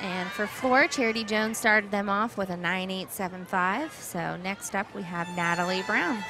And for floor, Charity Jones started them off with a 9875. So next up we have Natalie Brown.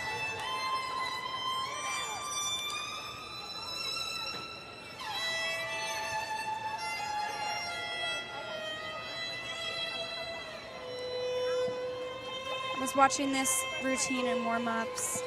I was watching this routine in warm-ups.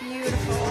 Beautiful.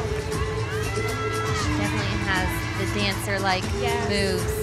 She definitely has the dancer-like Yes. moves.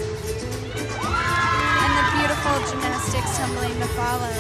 Tumbling to follow.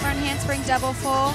Front handspring double full.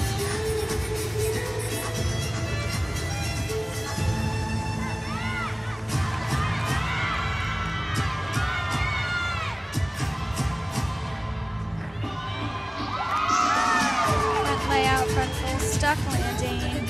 Front layout, front full stuck landing.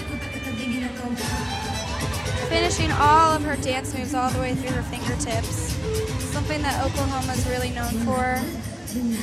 Finishing all of her dance moves all the way through her fingertips. Something that Oklahoma is really known for. Definitely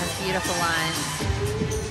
has beautiful lines.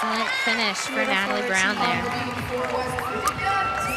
Excellent finish for Natalie Brown there.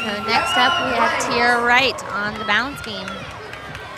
So next up we have Tiara Wright on the balance beam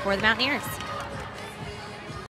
for the Mountaineers.